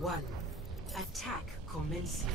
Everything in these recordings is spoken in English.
1. Attack commencing.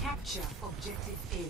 Capture objective A.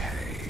Hey.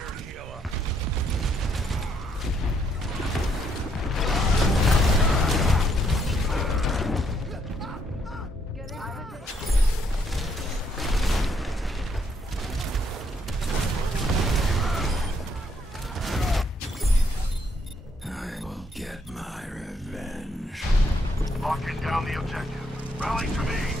Locking down the objective. Rally to me.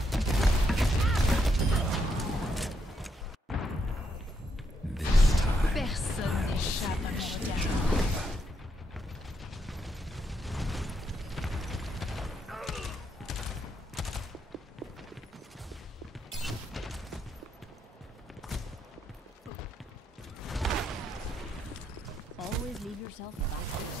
Yourself back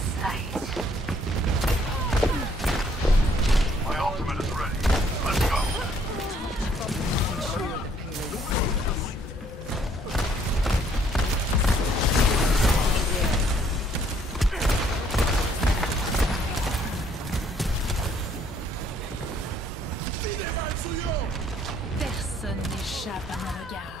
Personne n'échappe à mon regard.